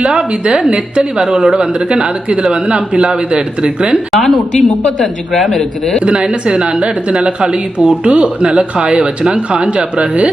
பிலாவித நெத்தலி வறுவலோட வந்திருக்கேன். அதுக்கு இதுல வந்து நான் பிலாவித எடுத்திருக்கிறேன். நானூற்றி முப்பத்தஞ்சு கிராம் இருக்குது. இது நான் என்ன செய்தேன் எடுத்து நல்லா கழுவி போட்டு நல்லா காய வச்சு நான் காஞ்ச பிறகு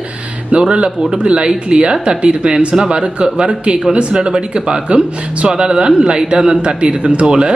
இந்த உரல்ல போட்டு இப்படி லைட்லியா தட்டி இருக்கிறேன் சொன்னா வறுக்க வறுக்கேக்கு வந்து சிலர் வடிக்க பார்க்கும். ஸோ அதால தான் லைட்டா தான் தட்டி இருக்குன்னு தோலை.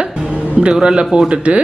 இப்படி உரல்ல போட்டுட்டு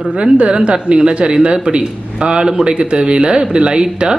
ஒரு ரெண்டு தரம் தட்டினீங்கன்னா சரி இந்த இப்படி ஆளு முடைக்க தேவையில்லை. இப்படி லைட்டாக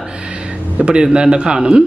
இப்படி இருந்தா காணும்.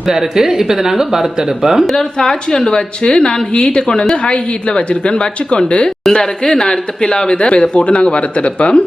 இதா இருக்கு. இப்போ இதை நாங்கள் வறுத்தெடுப்போம். இதில் ஒரு சாட்சி ஒன்று வச்சு நான் ஹீட்டை கொண்டு வந்து ஹை ஹீட்டில் வச்சிருக்கேன். வச்சுக்கொண்டு இந்த இருக்கு. நான் எடுத்த பிலாவ் இதை இதை போட்டு நாங்கள் வறுத்தெடுப்போம்.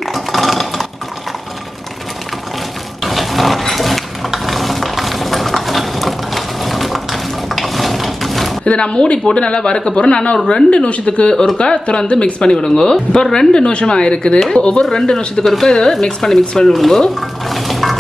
இதை நான் மூடி போட்டு நல்லா வறுக்க போறேன். நான் ஒரு ரெண்டு நிமிஷத்துக்கு ஒருக்கா திறந்து மிக்ஸ் பண்ணி விடுங்க. இப்போ ரெண்டு நிமிஷம் ஆயிருக்குது. ஒவ்வொரு ரெண்டு நிமிஷத்துக்கு ஒருக்கா இதை மிக்ஸ் பண்ணி மிக்ஸ் பண்ணி விடுங்க.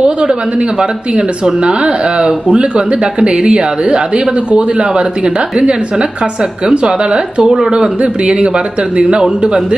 கோதோட வந்து நீங்க வரத்தீங்கன்னு சொன்னா உள்ளுக்கு வந்து டக்குன்னு எரியாது. அதே வந்து கோதிலா வறுத்தீங்கன்னா எரிஞ்சேன்னு சொன்னா கசக்கும். ஸோ அதால தோலோட வந்து இப்படியே நீங்க வரத்திருந்தீங்கன்னா ஒன்று வந்து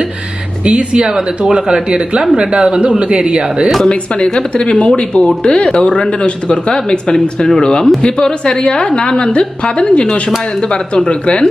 ஈஸியா வந்து தோலை கலட்டி எடுக்கலாம். ரெண்டாவது வந்து உள்ளுக்கு எரியாது. இப்போ மிக்ஸ் பண்ணியிருக்கேன் இப்போ திருப்பி மூடி போட்டு ஒரு ரெண்டு நிமிஷத்துக்கு ஒருக்கா மிக்ஸ் பண்ணி மிக்ஸ் பண்ணி விடுவோம். இப்போ ஒரு சரியா நான் வந்து பதினஞ்சு நிமிஷமா இது வந்து வறுத்துட்டு இருக்கிறேன்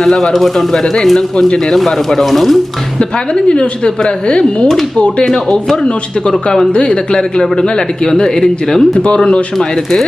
நல்லா வறுபட்டோண்டு வருது இன்னும் கொஞ்சம் நேரம் வறுபடணும். இந்த பதினஞ்சு நிமிஷத்துக்கு பிறகு மூடி போட்டு என்ன ஒவ்வொரு நிமிஷத்துக்கு ஒருக்கா வந்து இதை கிளறி கிளறி விடுங்க. இல்லாட்டிக்கு வந்து எரிஞ்சிடும் இப்போ ஒரு நிமிஷம் ஆயிருக்கு.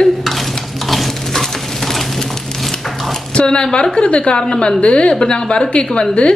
ஸோ நான் வறுக்கிறது காரணம் வந்து இப்போ நாங்கள் வறுக்கைக்கு வந்து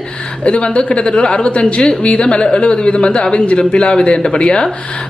இது வந்து கிட்டத்தட்ட ஒரு அறுபத்தஞ்சு வீதம் எழுபது வீதம் வந்து அவிஞ்சிடும் பிலா விதன்றபடியா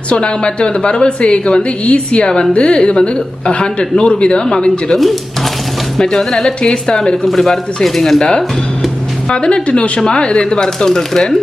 ஸோ நாங்கள் மற்ற வந்து வறுவல் செய்யக்கு வந்து ஈஸியாக வந்து இது வந்து ஹண்ட்ரட் நூறு வீதம் அவிஞ்சிடும் மற்ற வந்து நல்ல டேஸ்டாகவும் இருக்கும் இப்படி வறுத்து செய்தீங்கண்டா. பதினெட்டு நிமிஷமா இதை வந்து வறுத்தோண்டு இருக்கிறேன்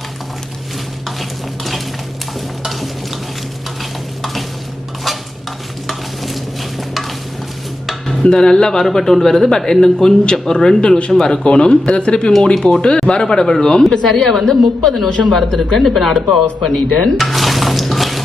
இந்த நல்லா வறுபட்டு கொண்டு வருது பட் இன்னும் கொஞ்சம் ஒரு ரெண்டு நிமிஷம் வறுக்கணும். இதை திருப்பி மூடி போட்டு வறுபட விடுவோம் இப்போ சரியா வந்து முப்பது நிமிஷம் வறுத்துருக்கேன் இப்போ நான் அடுப்பை ஆஃப் பண்ணிட்டேன்.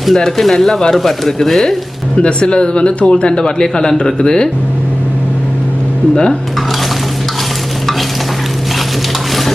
இந்த இருக்கு நல்லா வறுபட்டு இருக்குது இந்த சிலது வந்து தோல் தண்டை வாட்டிலே கலந்துருக்குது. இந்த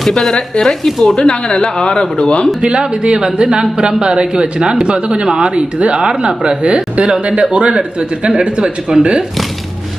இப்போ இதை இறக்கி போட்டு நாங்கள் நல்லா ஆற விடுவோம். பிலா விதையை வந்து நான் பிரம்ப இறக்கி வச்சுனான். இப்போ வந்து கொஞ்சம் ஆறிட்டுது. ஆறின பிறகு இதில் வந்து இந்த உரல் எடுத்து வச்சிருக்கேன். எடுத்து வச்சுக்கொண்டு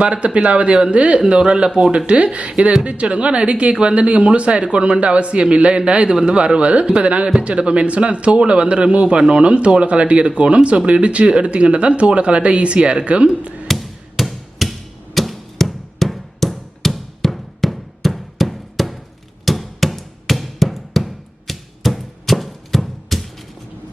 வறுத்த பிலாவதியை வந்து இந்த உரலில் போட்டுட்டு இதை இடிச்சிடுங்க. ஆனால் இடிக்கைக்கு வந்து நீங்கள் முழுசாக இருக்கணும்னு அவசியம் இல்லை. ஏன்டா இது வந்து வருவது இப்போ இதை நாங்கள் இடிச்செடுப்போம் சொன்னால் அந்த தோலை வந்து ரிமூவ் பண்ணணும். தோலை கலட்டி எடுக்கணும். ஸோ இப்படி இடிச்சு எடுத்தீங்கன்னா தான் தோலை கலட்ட ஈஸியாக இருக்கும்.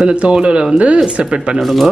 இப்போ இந்த தோலில் வந்து செப்பரேட் பண்ணிவிடுங்க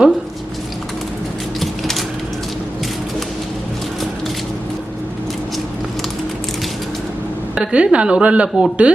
இருக்கு நான் உரலில் போட்டு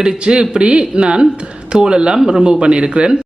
இடித்து இப்படி நான் தோலெல்லாம் ரிமூவ் பண்ணியிருக்கிறேன்.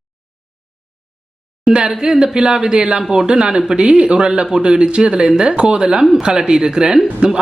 இந்த அருக்கு இந்த பிலா விதையெல்லாம் போட்டு நான் இப்படி உரல்ல போட்டு இடிச்சு இதுல இந்த கோதெல்லாம் கலட்டி இருக்கிறேன்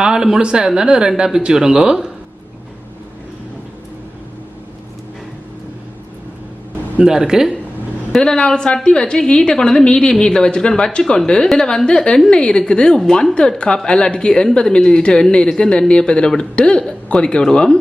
ஆள் முழுசா இருந்தாலும் ரெண்டா பிச்சு விடுங்க. இந்த இருக்குது இதில் நான் ஒரு சட்டி வச்சு ஹீட்டை கொண்டு வந்து மீடியம் ஹீட்டில் வச்சுருக்கேன். வச்சுக்கொண்டு இதில் வந்து எண்ணெய் இருக்குது. ஒன் தேர்ட் கப் எல்லாட்டிக்கு எண்பது மில்லி லிட்டர் எண்ணெய் இருக்குது இந்த எண்ணெயை இப்போ இதில் விட்டு கொதிக்க விடுவோம்.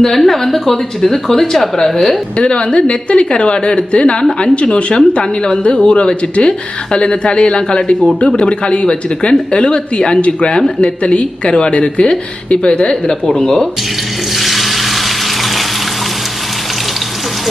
இந்த எண்ணெய் வந்து கொதிச்சிடுது கொதிச்சா பிறகு இதில் வந்து நெத்தலி கருவாடு எடுத்து நான் அஞ்சு நிமிஷம் தண்ணியில் வந்து ஊற வச்சுட்டு அதில் இந்த தலையெல்லாம் கலட்டி போட்டு இப்படி இப்படி கழுவி வச்சுருக்கேன். எழுபத்தி அஞ்சு கிராம் நெத்தலி கருவாடு இருக்குது இப்போ இதை இதில் போடுங்க.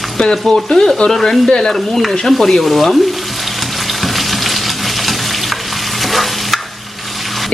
இப்போ இதை போட்டு ஒரு ரெண்டு அல்லது மூணு நிமிஷம் பொரிய விடுவோம்.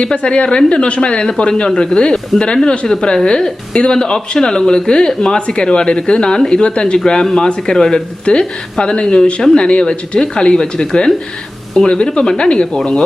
இப்போ சரியா ரெண்டு நிமிஷமா இதுல இருந்து பொரிஞ்சோன்னு இருக்குது இந்த ரெண்டு நிமிஷத்துக்கு பிறகு இது வந்து ஆப்ஷனல் உங்களுக்கு மாசி கருவாடு இருக்குது. நான் இருபத்தஞ்சு கிராம் மாசி கருவாடு எடுத்து பதினஞ்சு நிமிஷம் நனைய வச்சுட்டு கழுவி வச்சிருக்கிறேன். உங்களுக்கு விருப்பம்னா நீங்கள் போடுங்க.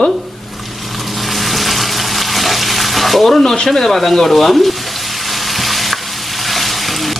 ஒரு நிமிஷம் இதை வதங்க விடுவோம்.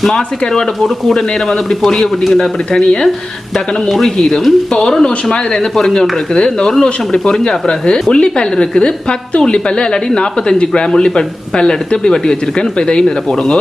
மாசு கருவாட்டை போட்டு கூட நேரம் வந்து இப்படி பொரிய விட்டீங்கன்னா அப்படி தனியாக டக்குன்னு முருகிடும் இப்போ ஒரு நிமிஷமா இதுல பொரிஞ்ச ஒன்று இருக்குது இந்த ஒரு நிமிஷம் இப்படி பொரிஞ்ச பிறகு உள்ளிப்பல் இருக்குது பத்து உள்ளிப்பல் இல்லாட்டி நாற்பத்தஞ்சு கிராம் உள்ளிப்பல் எடுத்து இப்படி வட்டி வச்சிருக்கேன் இப்போ இதையும் இதில் போடுங்க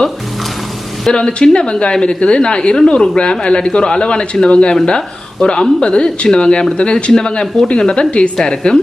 இதில் வந்து சின்ன வெங்காயம் இருக்குது நான் இருநூறு கிராம் இல்லாட்டிக்கு ஒரு அளவான சின்ன வெங்காயம்டா ஒரு ஐம்பது சின்ன வெங்காயம் எடுத்துருக்கேன் இது சின்ன வெங்காயம் போட்டிங்கன்னா தான் டேஸ்ட்டாக இருக்கும்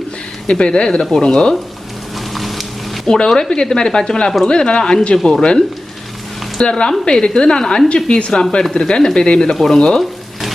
இப்போ இதை இதில் போடுங்க உங்களோட உரைப்புக்கு ஏற்ற மாதிரி பச்சை மிளகா போடுங்க இதனால் அஞ்சு போடுறேன் இதில் ரம்ப் இருக்குது. நான் அஞ்சு பீஸ் ரம்பை எடுத்திருக்கேன். இப்போ பெரிய இதில் போடுங்க.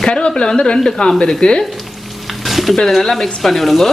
கருவேப்பிலை வந்து ரெண்டு காம்பு இருக்குது இப்போ இதை நல்லா மிக்ஸ் பண்ணி விடுங்க.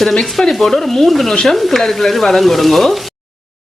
இதை மிக்ஸ் பண்ணி போட்டு ஒரு மூன்று நிமிஷம் கிளறி கிளறி வதங்க விடுங்க.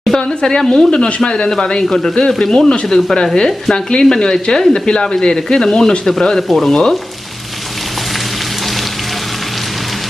இப்போ வந்து சரியாக மூன்று நிமிஷமாக இதில் வந்து வதங்கி கொண்டிருக்கு. இப்படி மூணு நிமிஷத்துக்கு பிறகு நான் க்ளீன் பண்ணி வச்ச இந்த பிலாவ் இதே இருக்குது இந்த மூணு நிமிஷத்துக்கு பிறகு இதை போடுங்க.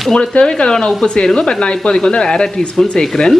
உங்களுக்கு தேவைக்களவான உப்பு சேருங்க பட் நான் இப்போதைக்கு வந்து அரை டீஸ்பூன் சேர்க்குறேன்.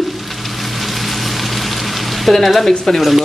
இதை நல்லா மிக்ஸ் பண்ணி விடுங்க.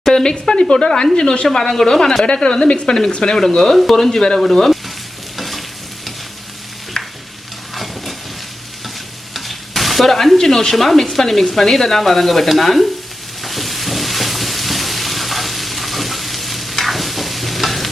இப்போ மிக்ஸ் பண்ணி போட்டு ஒரு அஞ்சு நிமிஷம் வதங்கிடுவோம் ஆனால் இடத்துல வந்து மிக்ஸ் பண்ணி மிக்ஸ் பண்ணி விடுங்க. பொறிஞ்சு வர விடுவோம். ஒரு அஞ்சு நிமிஷமாக மிக்ஸ் பண்ணி மிக்ஸ் பண்ணி இதை நான் வதங்க விட்டேன் நான்.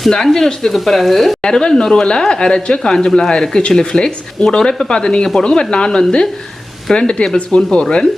இந்த அஞ்சு நிமிஷத்துக்கு பிறகு நறுவல் நுறுவலா அரைச்சு காஞ்ச மிளகாய் இருக்கு சில்லி ஃப்ளேக்ஸ் உங்களோட உரைப்பை பார்த்து நீங்கள் போடுங்க பட் நான் வந்து ரெண்டு டேபிள் ஸ்பூன் போடுறேன்.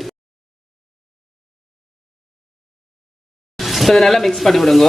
ஸோ நல்லா மிக்ஸ் பண்ணி விடுங்க.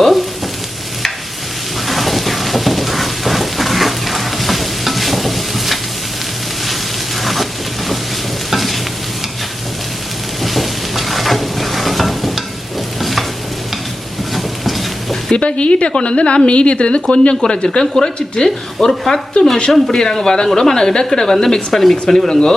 இப்போ ஹீட்டை கொண்டு வந்து நான் மீடியத்துலேருந்து கொஞ்சம் குறைச்சிருக்கேன். குறைச்சிட்டு ஒரு பத்து நிமிஷம் இப்படி நாங்கள் வதங்கிடும் ஆனால் இடக்கடை வந்து மிக்ஸ் பண்ணி மிக்ஸ் பண்ணி விடுங்க.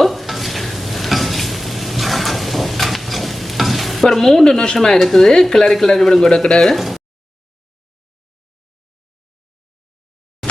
ஒரு மூணு நிமிஷமாக இருக்குது. கிளறி கிளறி விடுங்க இடக்கடை.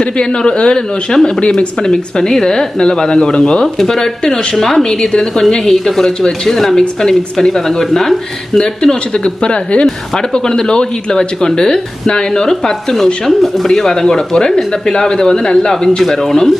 திருப்பி இன்னொரு ஏழு நிமிஷம் இப்படி மிக்ஸ் பண்ணி மிக்ஸ் பண்ணி இதை நல்லா வதங்க விடுங்க. இப்போ ஒரு எட்டு நிமிஷமா மீடியத்துலேருந்து கொஞ்சம் ஹீட்டை குறைச்சி வச்சு இதை நான் மிக்ஸ் பண்ணி மிக்ஸ் பண்ணி வதங்க விட்டினான். இந்த எட்டு நிமிஷத்துக்கு பிறகு அடுப்பை கொண்டு வந்து லோ ஹீட்டில் வச்சுக்கொண்டு நான் இன்னொரு பத்து நிமிஷம் இப்படியே வதங்க விட போகிறேன் இந்த பிலாவ் இதை வந்து நல்லா அவிஞ்சு வரணும்.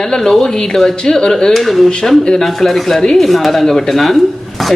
நல்ல லோ ஹீட்டில் வச்சு ஒரு ஏழு நிமிஷம் இதை நான் கிளறி கிளறி நான் வதங்க விட்டேன் நான்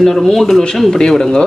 இன்னொரு மூன்று நிமிஷம் இப்படியே விடுங்க.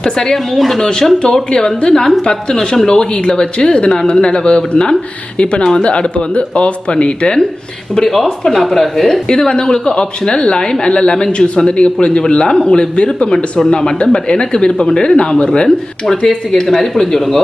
இப்போ சரியாக மூன்று நிமிஷம். டோட்டலியாக வந்து நான் பத்து நிமிஷம் லோ ஹீட்டில் வச்சு இது நான் வந்து நல்லா வேக விட்டுனான் இப்போ நான் வந்து அடுப்பை வந்து ஆஃப் பண்ணிட்டேன். இப்படி ஆஃப் பண்ண பிறகு இது வந்து உங்களுக்கு ஆப்ஷனல் லைம் அல்ல லெமன் ஜூஸ் வந்து நீங்கள் புழிஞ்சு விடலாம். உங்களுக்கு விருப்பம் என்று சொன்னால் மட்டும் பட் எனக்கு விருப்பம் என்று நான் விடுறேன். உங்களோட டேஸ்ட்டுக்கு ஏற்ற மாதிரி புழிஞ்சு விடுங்க.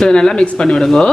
இதை நல்லா மிக்ஸ் பண்ணி விடுங்க.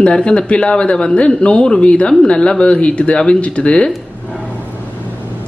இந்த இருக்க இந்த பிலாவதை வந்து நூறு வீதம் நல்லா வேகிட்டுது அவிஞ்சிட்டுது.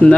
இந்த.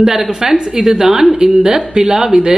இந்த இருக்கு ஃப்ரெண்ட்ஸ் இதுதான் இந்த பிலா விதை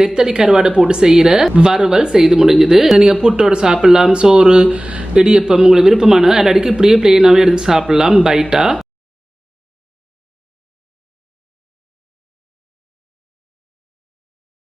நெத்தலி கருவாடை போட்டு செய்யற வறுவல் செய்து முடிஞ்சது. நீங்க புட்டோட சாப்பிடலாம் சோறு இடியப்பம் உங்களுக்கு விருப்பமான எல்லாடிக்கும் இப்படியே பிளெயினாவே எடுத்து சாப்பிடலாம் பைட்டா